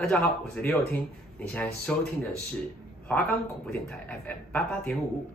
大家好，我是李友听，你现在收听的是华冈广播电台 FM 八八点五。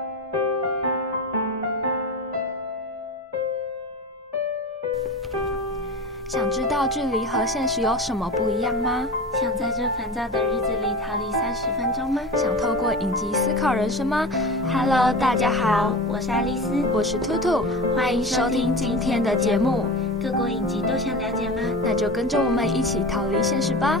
道距离和现实有什么不一样吗？想在这烦躁的日子里逃离三十分钟吗？想透过影集思考人生吗？Hello，大家好，我是爱丽丝，我是兔兔，欢迎收听今天的节目。各国影集都想了解吗？那就跟着我们一起逃离现实吧。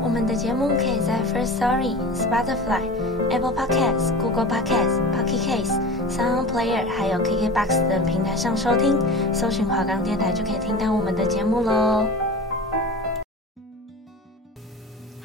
我们的节目可以在 First Story、Spotify、Apple Podcasts、Google Podcasts、Pocket Casts、Sound Player，还有 KKBox 等平台上收听，搜寻华冈电台就可以听到我们的节目喽。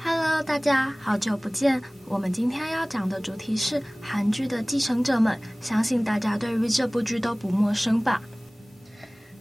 Hello，大家好久不见。我们今天要讲的主题是韩剧的继承者们，相信大家对于这部剧都不陌生吧？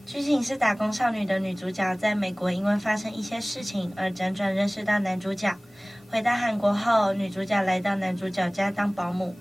剧情是打工少女的女主角在美国因为发生一些事情而辗转认识到男主角。回到韩国后，女主角来到男主角家当保姆。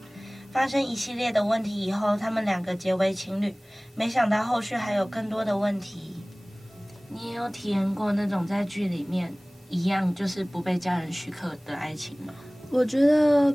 发生一系列的问题以后，他们两个结为情侣。没想到后续还有更多的问题。你也有体验过那种在剧里面一样就是不被家人许可的爱情吗？我觉得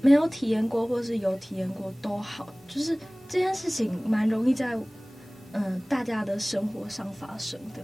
没有体验过，或是有体验过都好。就是这件事情蛮容易在。嗯，大家的生活上发生的，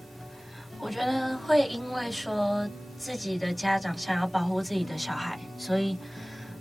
我觉得会因为说自己的家长想要保护自己的小孩，所以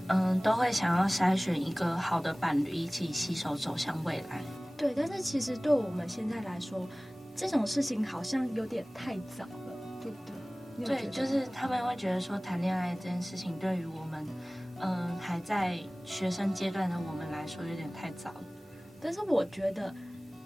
嗯，都会想要筛选一个好的伴侣，一起携手走向未来。对，但是其实对我们现在来说，这种事情好像有点太早了，对不对？对，就是他们会觉得说谈恋爱这件事情对于我们嗯还在学生阶段的我们来说有点太早了。但是我觉得。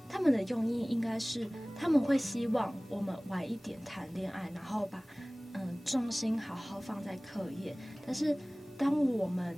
他们的用意应该是，他们会希望我们晚一点谈恋爱，然后把嗯重心好好放在课业。但是，当我们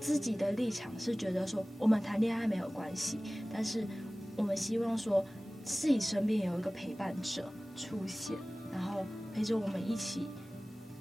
自己的立场是觉得说，我们谈恋爱没有关系，但是我们希望说自己身边有一个陪伴者出现，然后陪着我们一起，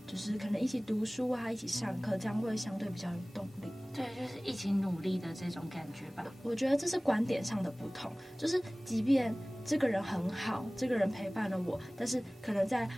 就是可能一起读书啊，一起上课，这样会相对比较有动力。对，就是一起努力的这种感觉吧。我觉得这是观点上的不同，就是即便这个人很好，这个人陪伴了我，但是可能在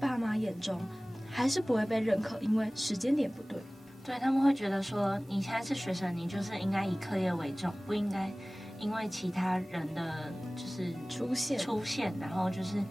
爸妈眼中还是不会被认可，因为时间点不对。对，他们会觉得说，你现在是学生，你就是应该以课业为重，不应该因为其他人的就是出现出现，然后就是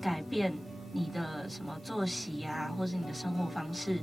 改变你的什么作息啊，或是你的生活方式，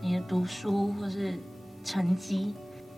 你的读书或是。成绩，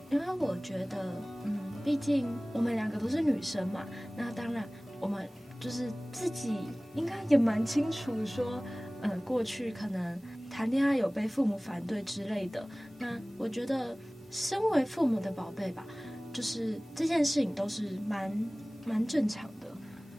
因为我觉得，嗯，毕竟我们两个都是女生嘛，那当然我们就是自己应该也蛮清楚说，呃，过去可能谈恋爱有被父母反对之类的。那我觉得，身为父母的宝贝吧，就是这件事情都是蛮蛮正常的，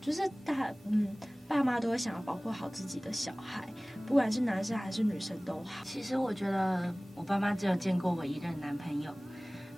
就是大嗯。爸妈都会想要保护好自己的小孩，不管是男生还是女生都好。其实我觉得我爸妈只有见过我一任男朋友，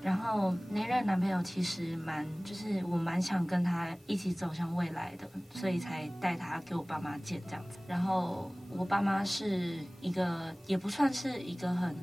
然后那任男朋友其实蛮，就是我蛮想跟他一起走向未来的，所以才带他给我爸妈见这样子。然后我爸妈是一个也不算是一个很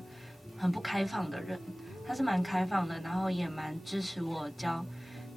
很不开放的人，他是蛮开放的，然后也蛮支持我交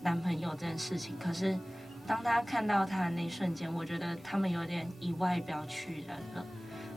男朋友这件事情。可是。当他看到他的那一瞬间，我觉得他们有点以外表取人了。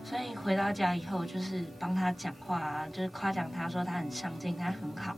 所以回到家以后，就是帮他讲话啊，就是夸奖他说他很上进，他很好，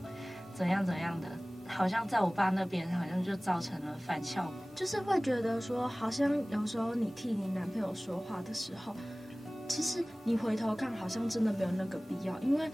怎样怎样的。好像在我爸那边，好像就造成了反效果，就是会觉得说，好像有时候你替你男朋友说话的时候，其实你回头看，好像真的没有那个必要，因为。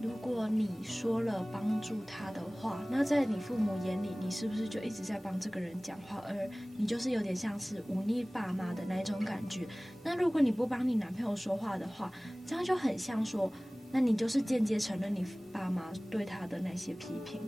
如果你说了帮助他的话，那在你父母眼里，你是不是就一直在帮这个人讲话？而你就是有点像是忤逆爸妈的那种感觉。那如果你不帮你男朋友说话的话，这样就很像说，那你就是间接承认你爸妈对他的那些批评。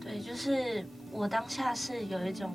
对，就是我当下是有一种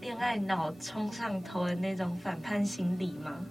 恋爱脑冲上头的那种反叛心理嘛，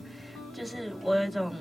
就是我有一种。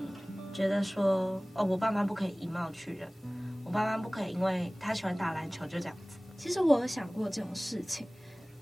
觉得说哦，我爸妈不可以以貌取人，我爸妈不可以因为他喜欢打篮球就这样子。其实我有想过这种事情，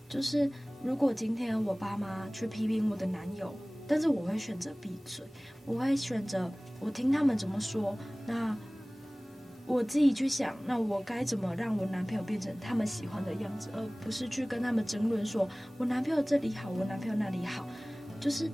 就是如果今天我爸妈去批评我的男友，但是我会选择闭嘴，我会选择我听他们怎么说。那我自己去想，那我该怎么让我男朋友变成他们喜欢的样子，而不是去跟他们争论说，我男朋友这里好，我男朋友那里好，就是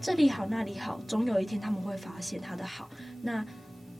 这里好那里好，总有一天他们会发现他的好。那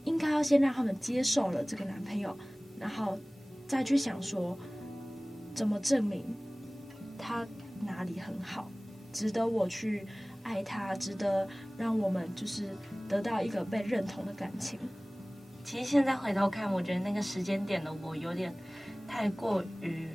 应该要先让他们接受了这个男朋友，然后再去想说，怎么证明他哪里很好，值得我去爱他，值得让我们就是得到一个被认同的感情。其实现在回头看，我觉得那个时间点的我有点太过于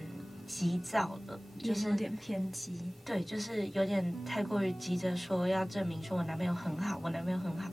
急躁了，就是有点偏激。对，就是有点太过于急着说要证明说我男朋友很好，我男朋友很好。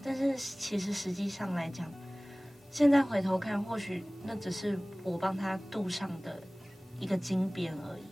但是其实实际上来讲，现在回头看，或许那只是我帮他镀上的一个金边而已。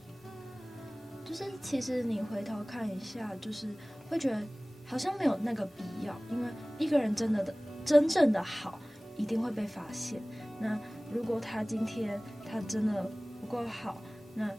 就是其实你回头看一下，就是会觉得好像没有那个必要，因为一个人真的的真正的好。一定会被发现。那如果他今天他真的不够好，那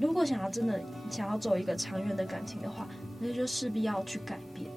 如果想要真的想要走一个长远的感情的话，那就势必要去改变。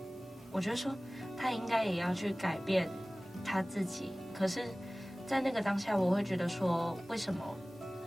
我觉得说他应该也要去改变他自己。可是，在那个当下，我会觉得说，为什么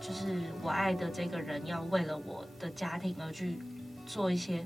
就是我爱的这个人要为了我的家庭而去做一些？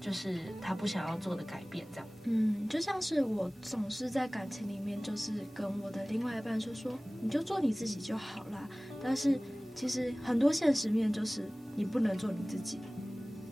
就是他不想要做的改变，这样。嗯，就像是我总是在感情里面，就是跟我的另外一半说说，你就做你自己就好啦。但是其实很多现实面就是你不能做你自己，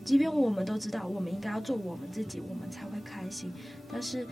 即便我们都知道我们应该要做我们自己，我们才会开心。但是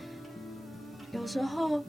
有时候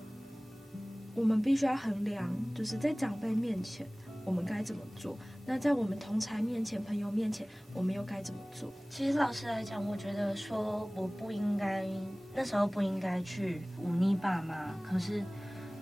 我们必须要衡量，就是在长辈面前我们该怎么做。那在我们同才面前、朋友面前，我们又该怎么做？其实老实来讲，我觉得说我不应该那时候不应该去忤逆爸妈。可是，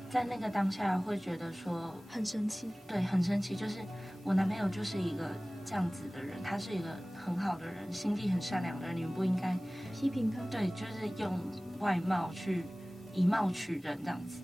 在那个当下，会觉得说很生气。对，很生气。就是我男朋友就是一个这样子的人，他是一个很好的人，心地很善良的人。你们不应该批评他。对，就是用外貌去以貌取人这样子。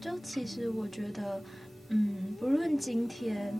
就其实我觉得。嗯，不论今天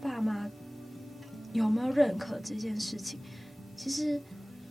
爸妈有没有认可这件事情，其实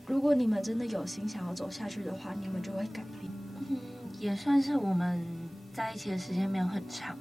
如果你们真的有心想要走下去的话，你们就会改变。嗯，也算是我们在一起的时间没有很长，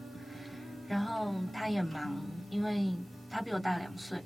然后他也忙，因为他比我大两岁，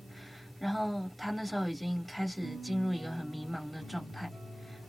然后他那时候已经开始进入一个很迷茫的状态，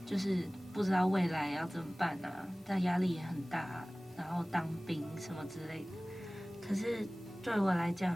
就是不知道未来要怎么办啊，但压力也很大，然后当兵什么之类的。可是对我来讲，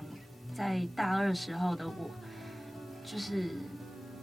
在大二时候的我，就是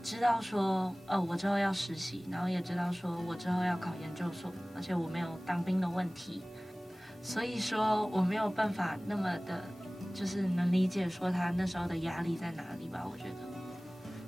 知道说，哦，我之后要实习，然后也知道说我之后要考研究所，而且我没有当兵的问题，所以说我没有办法那么的，就是能理解说他那时候的压力在哪里吧？我觉得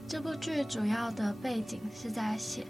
这部剧主要的背景是在写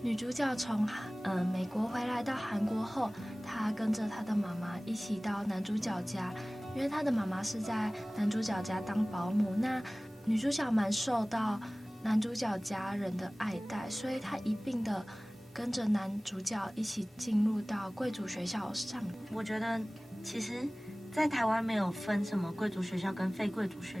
女主角从呃美国回来到韩国后，她跟着她的妈妈一起到男主角家。因为他的妈妈是在男主角家当保姆，那女主角蛮受到男主角家人的爱戴，所以她一并的跟着男主角一起进入到贵族学校上。我觉得其实，在台湾没有分什么贵族学校跟非贵族学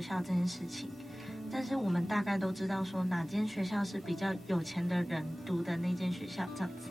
校这件事情，但是我们大概都知道说哪间学校是比较有钱的人读的那间学校这样子。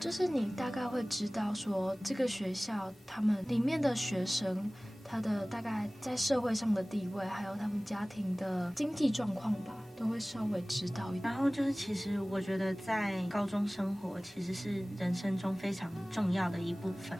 就是你大概会知道说这个学校他们里面的学生。他的大概在社会上的地位，还有他们家庭的经济状况吧，都会稍微知道一点。然后就是，其实我觉得在高中生活其实是人生中非常重要的一部分。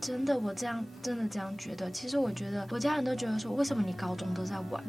真的，我这样真的这样觉得。其实我觉得，我家人都觉得说，为什么你高中都在玩，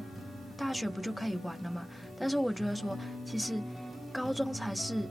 大学不就可以玩了吗？但是我觉得说，其实高中才是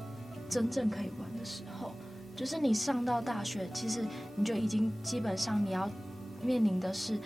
真正可以玩的时候。就是你上到大学，其实你就已经基本上你要。面临的是，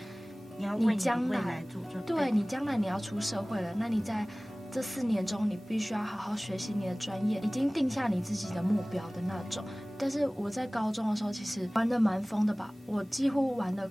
你要你将来对你将来你要出社会了，那你在这四年中，你必须要好好学习你的专业，已经定下你自己的目标的那种。但是我在高中的时候，其实玩的蛮疯的吧，我几乎玩了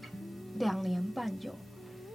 两年半有，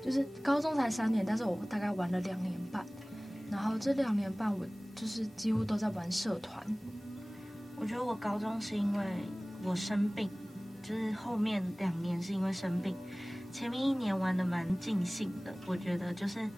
就是高中才三年，但是我大概玩了两年半，然后这两年半我就是几乎都在玩社团。我觉得我高中是因为我生病。就是后面两年是因为生病，前面一年玩的蛮尽兴的。我觉得就是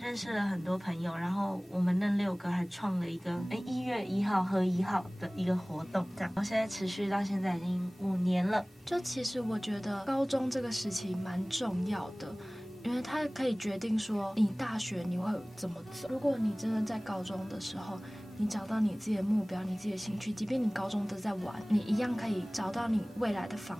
认识了很多朋友，然后我们那六个还创了一个哎一月一号和一号的一个活动，这样，我现在持续到现在已经五年了。就其实我觉得高中这个时期蛮重要的，因为它可以决定说你大学你会怎么走。如果你真的在高中的时候，你找到你自己的目标，你自己的兴趣，即便你高中都在玩，你一样可以找到你未来的方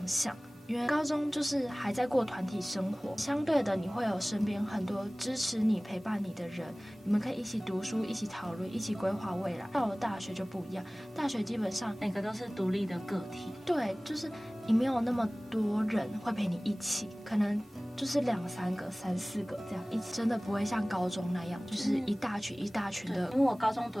向。因为高中就是还在过团体生活，相对的你会有身边很多支持你、陪伴你的人，你们可以一起读书、一起讨论、一起规划未来。到了大学就不一样，大学基本上每个都是独立的个体，对，就是你没有那么多人会陪你一起，可能就是两三个、三四个这样一起，真的不会像高中那样，就是一大群一大群的。因为我高中读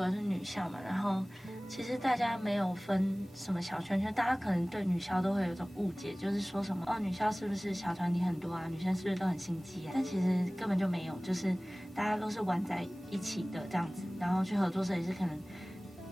的是女校嘛，然后。其实大家没有分什么小圈圈，大家可能对女校都会有一种误解，就是说什么哦，女校是不是小团体很多啊？女生是不是都很心机啊？但其实根本就没有，就是大家都是玩在一起的这样子，然后去合作社也是可能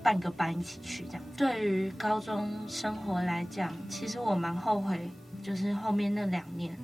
半个班一起去这样。对于高中生活来讲，其实我蛮后悔，就是后面那两年。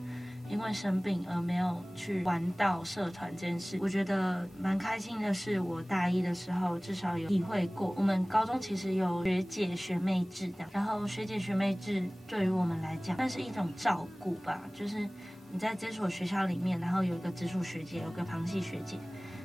因为生病而没有去玩到社团这件事，我觉得蛮开心的是，我大一的时候至少有体会过。我们高中其实有学姐学妹制的，然后学姐学妹制对于我们来讲，那是一种照顾吧。就是你在这所学校里面，然后有一个直属学姐，有个旁系学姐，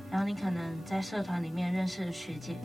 然后你可能在社团里面认识的学姐，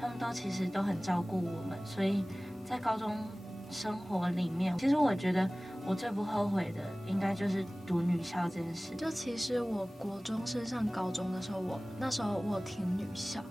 他们都其实都很照顾我们。所以在高中生活里面，其实我觉得。我最不后悔的，应该就是读女校这件事。就其实我国中升上高中的时候，我那时候我挺女校，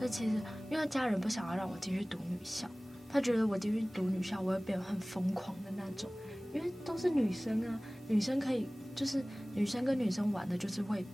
但其实因为家人不想要让我继续读女校，他觉得我继续读女校我会变得很疯狂的那种，因为都是女生啊，女生可以就是女生跟女生玩的就是会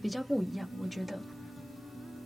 比较不一样，我觉得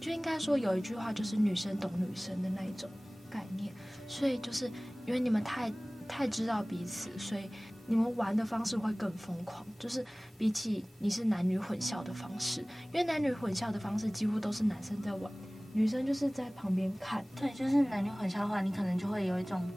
就应该说有一句话就是女生懂女生的那一种概念，所以就是因为你们太。太知道彼此，所以你们玩的方式会更疯狂。就是比起你是男女混校的方式，因为男女混校的方式几乎都是男生在玩，女生就是在旁边看。对，就是男女混校的话，你可能就会有一种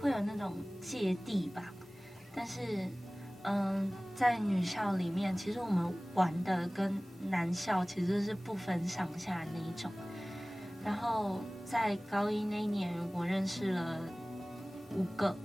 会有那种芥蒂吧。但是，嗯，在女校里面，其实我们玩的跟男校其实是不分上下那一种。然后在高一那一年，我认识了五个。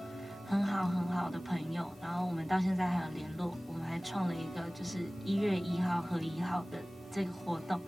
很好很好的朋友，然后我们到现在还有联络，我们还创了一个就是一月一号和一号的这个活动，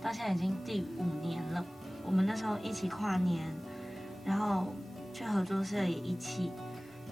到现在已经第五年了。我们那时候一起跨年，然后去合作社也一起。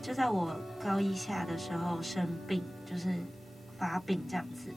就在我高一下的时候生病，就是发病这样子，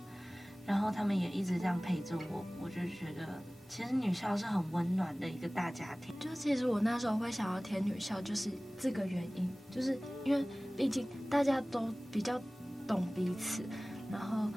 然后他们也一直这样陪着我，我就觉得。其实女校是很温暖的一个大家庭。就其实我那时候会想要填女校，就是这个原因，就是因为毕竟大家都比较懂彼此，然后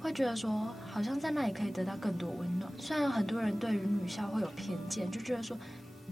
会觉得说好像在那里可以得到更多温暖。虽然很多人对于女校会有偏见，就觉得说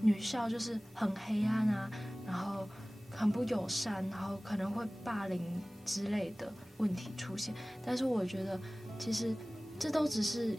女校就是很黑暗啊，然后很不友善，然后可能会霸凌之类的问题出现。但是我觉得其实这都只是。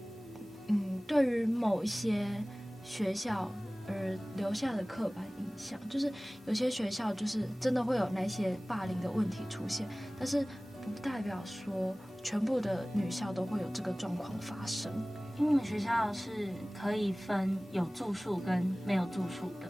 嗯，对于某一些学校而留下的刻板印象，就是有些学校就是真的会有那些霸凌的问题出现，但是不代表说全部的女校都会有这个状况发生。因为我们学校是可以分有住宿跟没有住宿的，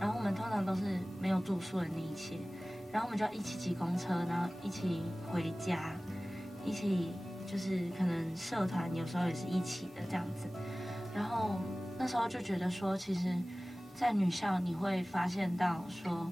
然后我们通常都是没有住宿的那一些，然后我们就要一起挤公车，然后一起回家，一起。就是可能社团有时候也是一起的这样子，然后那时候就觉得说，其实，在女校你会发现到说，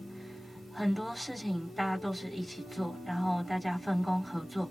很多事情大家都是一起做，然后大家分工合作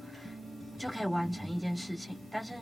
就可以完成一件事情。但是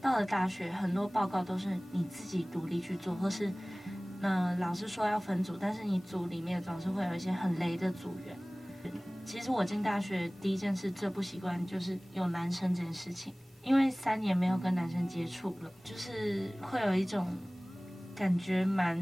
到了大学，很多报告都是你自己独立去做，或是那、老师说要分组，但是你组里面总是会有一些很雷的组员。其实我进大学第一件事最不习惯就是有男生这件事情，因为三年没有跟男生接触了，就是会有一种感觉蛮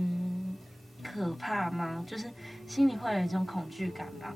可怕吗？就是心里会有一种恐惧感吧。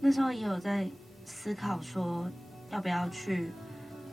那时候也有在思考说要不要去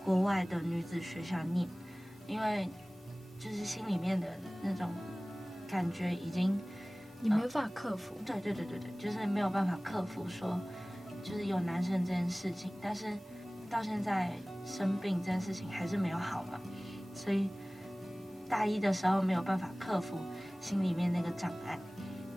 国外的女子学校念，因为就是心里面的那种感觉已经你没办法克服。对对对对对，就是没有办法克服说。就是有男生这件事情，但是到现在生病这件事情还是没有好嘛，所以大一的时候没有办法克服心里面那个障碍。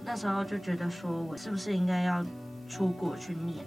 那时候就觉得说，我是不是应该要出国去念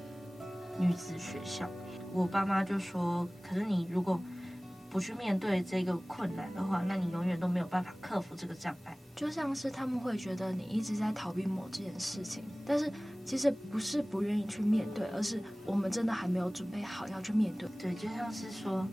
女子学校？我爸妈就说，可是你如果不去面对这个困难的话，那你永远都没有办法克服这个障碍。就像是他们会觉得你一直在逃避某件事情，但是其实不是不愿意去面对，而是我们真的还没有准备好要去面对。对，就像是说，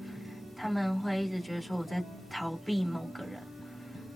他们会一直觉得说我在逃避某个人，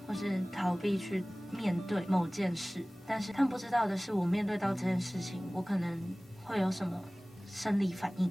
或是逃避去面对某件事，但是他们不知道的是，我面对到这件事情，我可能会有什么生理反应，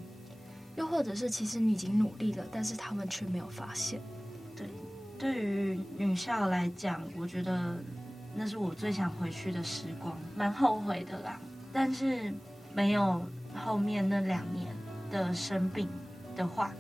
又或者是其实你已经努力了，但是他们却没有发现。对，对于女校来讲，我觉得那是我最想回去的时光，蛮后悔的啦。但是没有后面那两年的生病的话，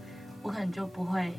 我可能就不会。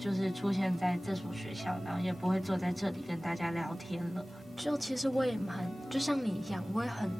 就是出现在这所学校，然后也不会坐在这里跟大家聊天了。就其实我也蛮，就像你一样，我也很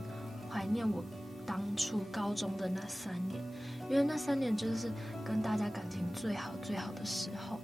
怀念我当初高中的那三年，因为那三年就是跟大家感情最好最好的时候。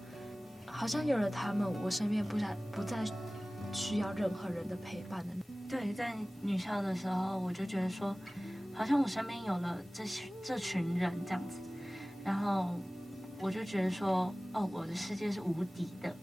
好像有了他们，我身边不再不再需要任何人的陪伴了。对，在女校的时候，我就觉得说，好像我身边有了这群这群人这样子，然后。我就觉得说，哦，我的世界是无敌的，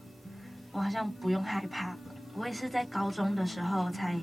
我好像不用害怕了。我也是在高中的时候才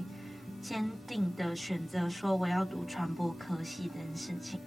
坚定的选择说我要读传播科系这件事情。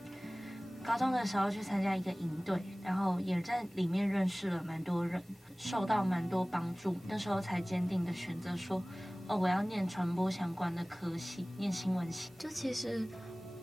高中的时候去参加一个营队，然后也在里面认识了蛮多人，受到蛮多帮助。那时候才坚定的选择说，哦，我要念传播相关的科系，念新闻系。就其实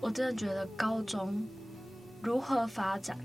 我真的觉得高中如何发展，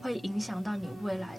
会影响到你未来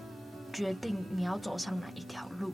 决定你要走上哪一条路，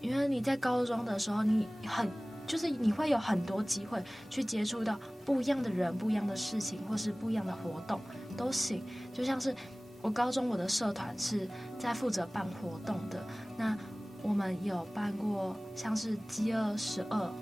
因为你在高中的时候，你很就是你会有很多机会去接触到不一样的人、不一样的事情，或是不一样的活动都行。就像是我高中我的社团是在负责办活动的，那我们有办过像是饥饿十二，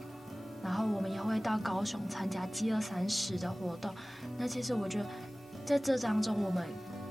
然后我们也会到高雄参加饥饿三十的活动。那其实我觉得在这当中我们。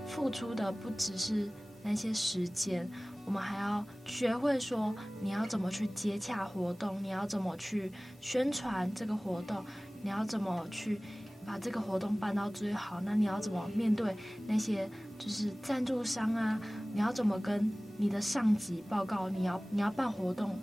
付出的不只是那些时间，我们还要学会说你要怎么去接洽活动，你要怎么去宣传这个活动，你要怎么去把这个活动办到最好。那你要怎么面对那些就是赞助商啊？你要怎么跟你的上级报告？你要你要办活动，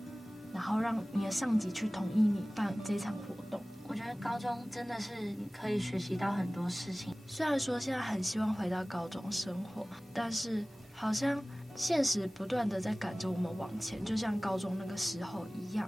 然后让你的上级去同意你办这场活动。我觉得高中真的是可以学习到很多事情。虽然说现在很希望回到高中生活，但是好像现实不断的在赶着我们往前，就像高中那个时候一样。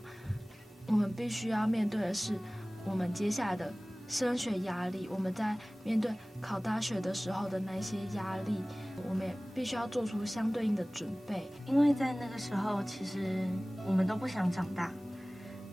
我们必须要面对的是我们接下来的升学压力，我们在面对考大学的时候的那些压力，我们也必须要做出相对应的准备。因为在那个时候，其实我们都不想长大。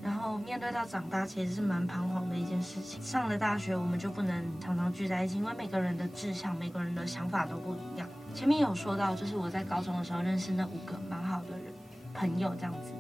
然后面对到长大，其实是蛮彷徨的一件事情。上了大学，我们就不能常常聚在一起，因为每个人的志向、每个人的想法都不一样。前面有说到，就是我在高中的时候认识那五个蛮好的人朋友这样子。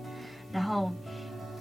然后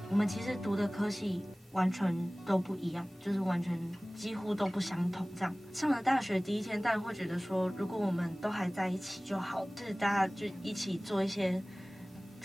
我们其实读的科系完全都不一样，就是完全几乎都不相同。这样上了大学第一天，当然会觉得说，如果我们都还在一起就好，就是大家就一起做一些。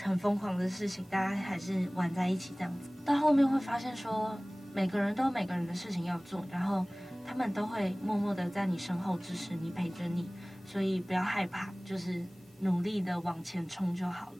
很疯狂的事情，大家还是玩在一起这样子。到后面会发现说，每个人都有每个人的事情要做，然后他们都会默默的在你身后支持你、陪着你，所以不要害怕，就是努力的往前冲就好了。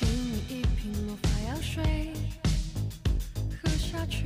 给你一瓶魔法药水，下去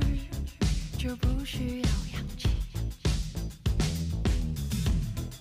就不需要氧气。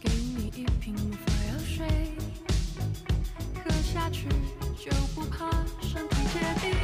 给你一瓶魔法药水，喝下去。就不怕身体结冰。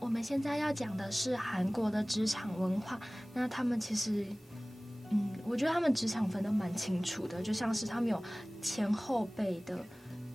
我们现在要讲的是韩国的职场文化。那他们其实，嗯，我觉得他们职场分的蛮清楚的，就像是他们有前后辈的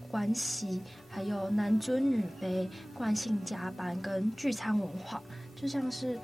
关系，还有男尊女卑、惯性加班跟聚餐文化，就像是。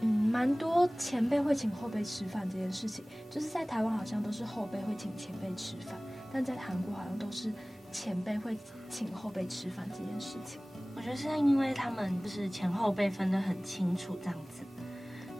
嗯，蛮多前辈会请后辈吃饭这件事情，就是在台湾好像都是后辈会请前辈吃饭，但在韩国好像都是前辈会请后辈吃饭这件事情。我觉得是因为他们就是前后辈分得很清楚这样子，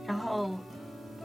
然后，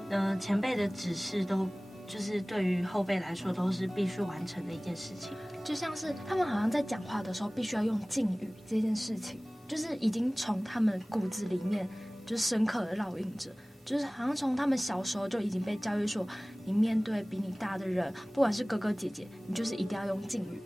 呃，前辈的指示都就是对于后辈来说都是必须完成的一件事情。就像是他们好像在讲话的时候必须要用敬语这件事情，就是已经从他们骨子里面就深刻的烙印着，就是好像从他们小时候就已经被教育说，你面对比你大的人，不管是哥哥姐姐，你就是一定要用敬语，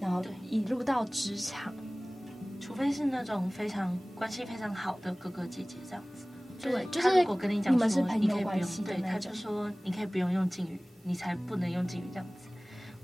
然后一路到职场，除非是那种非常关系非常好的哥哥姐姐这样子。对，就是他如果跟你讲说，你们是朋友关系对，他就说你可以不用用敬语，你才不能用敬语这样子。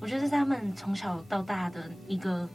我觉得是他们从小到大的一个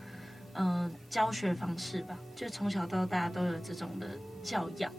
呃教学方式吧，就从小到大都有这种的教养。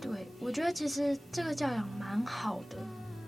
对，我觉得其实这个教养蛮好的，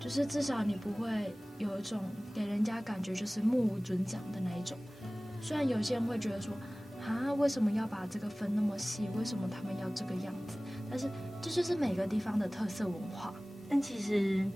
就是至少你不会有一种给人家感觉就是目无尊长的那一种。虽然有些人会觉得说，啊，为什么要把这个分那么细？为什么他们要这个样子？但是这就是每个地方的特色文化。但其实，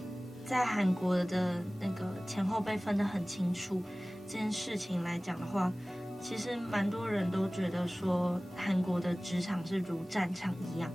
在韩国的那个前后辈分得很清楚这件事情来讲的话，其实蛮多人都觉得说，韩国的职场是如战场一样，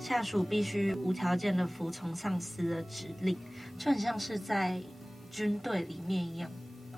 下属必须无条件的服从上司的指令，就很像是在军队里面一样。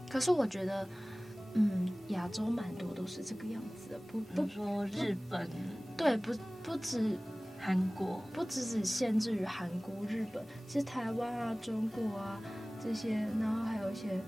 可是我觉得，嗯，亚洲蛮多都是这个样子的，不不说日本，对，不不止。韩国不只只限制于韩国、日本，其实台湾啊、中国啊这些，然后还有一些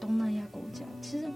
东南亚国家，其实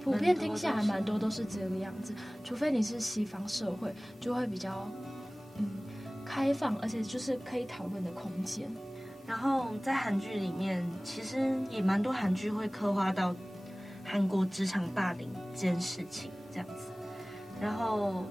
普遍听下来蛮多都是这个样子。除非你是西方社会，就会比较嗯开放，而且就是可以讨论的空间。然后在韩剧里面，其实也蛮多韩剧会刻画到韩国职场霸凌这件事情这样子。然后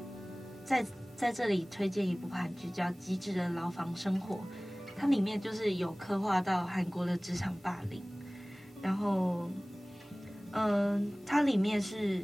在在这里推荐一部韩剧叫《机智的牢房生活》，它里面就是有刻画到韩国的职场霸凌。然后，嗯、它里面是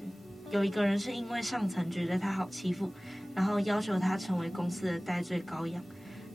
有一个人是因为上层觉得他好欺负，然后要求他成为公司的代罪羔羊。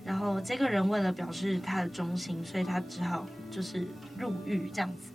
然后这个人为了表示他的忠心，所以他只好就是入狱这样子。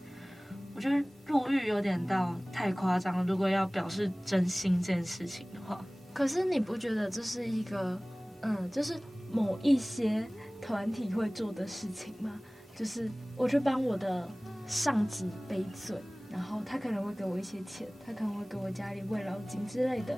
我觉得入狱有点到太夸张了，如果要表示真心这件事情的话。可是你不觉得这是一个，嗯，就是某一些团体会做的事情吗？就是我去帮我的上级背罪，然后他可能会给我一些钱，他可能会给我家里慰劳金之类的，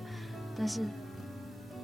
但是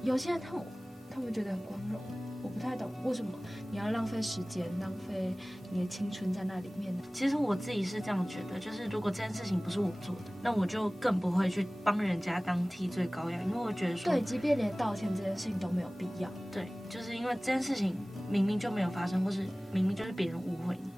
有些人他们他们觉得很光荣。我不太懂为什么你要浪费时间、浪费你的青春在那里面呢？其实我自己是这样觉得，就是如果这件事情不是我做的，那我就更不会去帮人家当替罪羔羊，因为我觉得说，对，即便连道歉这件事情都没有必要。对，就是因为这件事情明明就没有发生，或是明明就是别人误会你，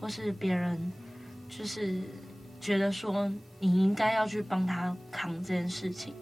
或是别人就是觉得说你应该要去帮他扛这件事情，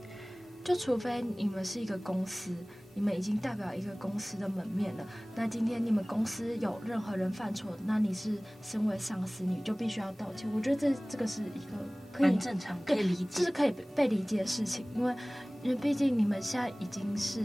就除非你们是一个公司。你们已经代表一个公司的门面了。那今天你们公司有任何人犯错，那你是身为上司，你就必须要道歉。我觉得这这个是一个可以正常、可以理解，这是可以被理解的事情。因为因为毕竟你们现在已经是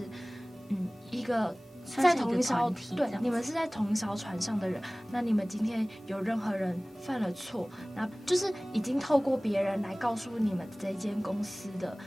嗯一个在同一艘对，你们是在同一艘船上的人。那你们今天有任何人犯了错，那就是已经透过别人来告诉你们这间公司的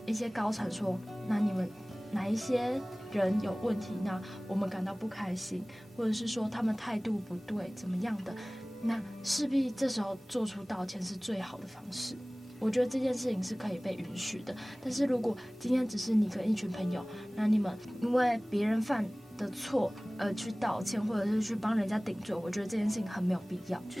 一些高层说，那你们。哪一些人有问题，那我们感到不开心，或者是说他们态度不对，怎么样的，那势必这时候做出道歉是最好的方式。我觉得这件事情是可以被允许的。但是如果今天只是你跟一群朋友，那你们因为别人犯的错而去道歉，或者是去帮人家顶罪，我觉得这件事情很没有必要。就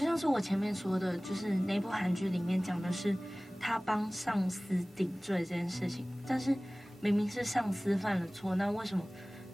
像是我前面说的，就是那部韩剧里面讲的是他帮上司顶罪这件事情，但是。明明是上司犯了错，那为什么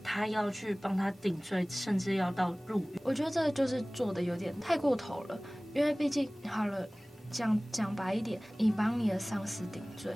他要去帮他顶罪，甚至要到入狱？我觉得这个就是做的有点太过头了。因为毕竟好了，讲讲白一点，你帮你的上司顶罪，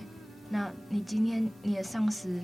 那你今天你的上司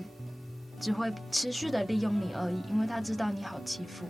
只会持续的利用你而已，因为他知道你好欺负。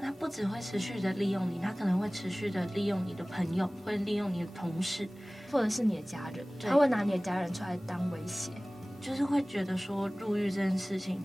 他不只会持续的利用你，他可能会持续的利用你的朋友，会利用你的同事，或者是你的家人，他会拿你的家人出来当威胁。就是会觉得说入狱这件事情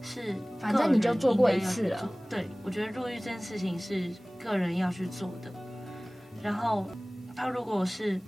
是，反正你就做过一次了。对，我觉得入狱这件事情是个人要去做的。然后他如果是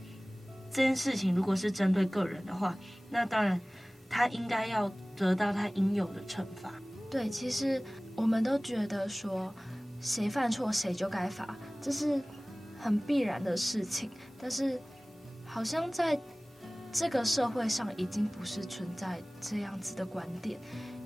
这件事情如果是针对个人的话，那当然他应该要得到他应有的惩罚。对，其实我们都觉得说谁犯错谁就该罚，这是很必然的事情，但是好像在这个社会上已经不是存在这样子的观点。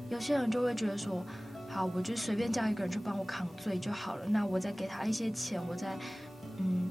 有些人就会觉得说，好，我就随便叫一个人去帮我扛罪就好了，那我再给他一些钱，我再嗯，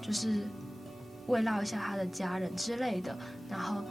就是慰劳一下他的家人之类的。然后，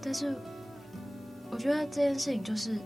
但是我觉得这件事情就是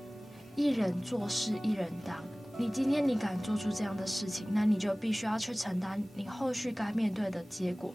一人做事一人当。你今天你敢做出这样的事情，那你就必须要去承担你后续该面对的结果，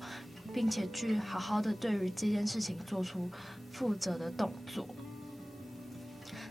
并且去好好的对于这件事情做出负责的动作。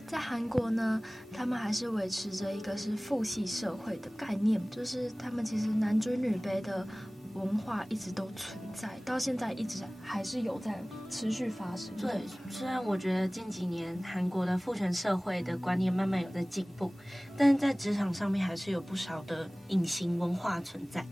在韩国呢，他们还是维持着一个是父系社会的概念，就是他们其实男尊女卑的。文化一直都存在，到现在一直还是有在持续发生。对，虽然我觉得近几年韩国的父权社会的观念慢慢有在进步，但是在职场上面还是有不少的隐形文化存在。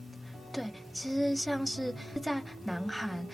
对，其实像是在南韩，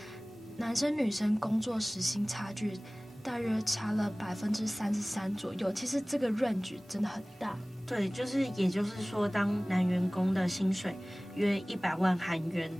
男生女生工作时薪差距大约差了百分之三十三左右，其实这个 range 真的很大。对，就是也就是说，当男员工的薪水约一百万韩元，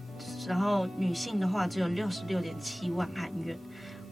然后女性的话只有六十六点七万韩元。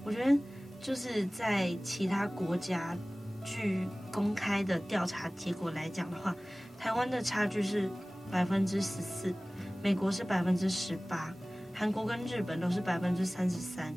我觉得就是在其他国家，据公开的调查结果来讲的话，台湾的差距是百分之十四，美国是百分之十八，韩国跟日本都是百分之三十三。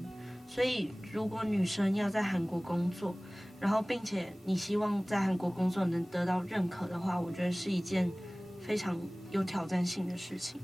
所以，如果女生要在韩国工作，然后，并且你希望在韩国工作能得到认可的话，我觉得是一件非常有挑战性的事情。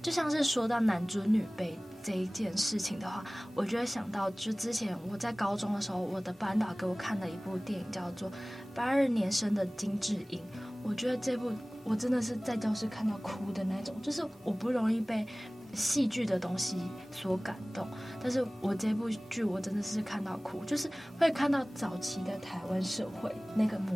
就像是说到男尊女卑这一件事情的话，我就会想到，就之前我在高中的时候，我的班导给我看的一部电影叫做《八二年生的金智英》。我觉得这部我真的是在教室看到哭的那种，就是我不容易被。戏剧的东西所感动，但是我这部剧我真的是看到哭，就是会看到早期的台湾社会那个模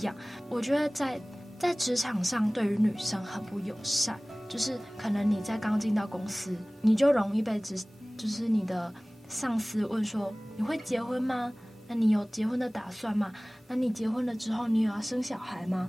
样。我觉得在在职场上对于女生很不友善，就是可能你在刚进到公司，你就容易被职，就是你的上司问说，你会结婚吗？那你有结婚的打算吗？那你结婚了之后，你有要生小孩吗？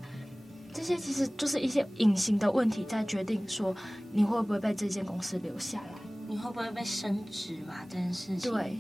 这些其实就是一些隐形的问题，在决定说你会不会被这间公司留下来，你会不会被升职嘛？这件事情，对，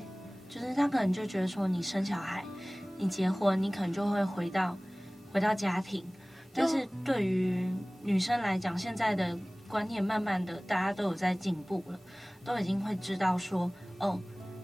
就是他可能就觉得说，你生小孩，你结婚，你可能就会回到回到家庭。但是对于女生来讲，现在的观念慢慢的大家都有在进步了，都已经会知道说，哦，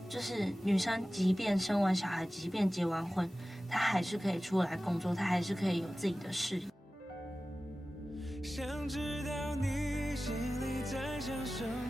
就是女生即便生完小孩，即便结完婚，她还是可以出来工作，她还是可以有自己的事业。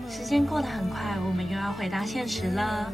时间过得很快，我们又要回到现实了。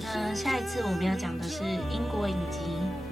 那下一次我们要讲的是英国影集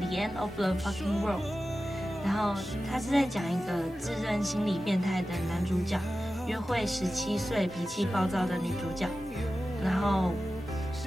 《The End of the Fucking World》，然后他是在讲一个自认心理变态的男主角，约会十七岁脾气暴躁的女主角，然后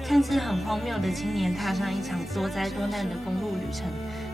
看似很荒谬的青年踏上一场多灾多难的公路旅程，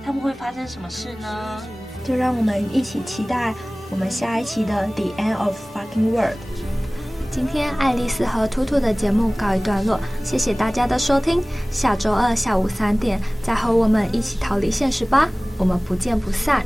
他们会发生什么事呢？就让我们一起期待。我们下一期的《The End of Fucking World》。今天爱丽丝和兔兔的节目告一段落，谢谢大家的收听。下周二下午三点再和我们一起逃离现实吧，我们不见不散。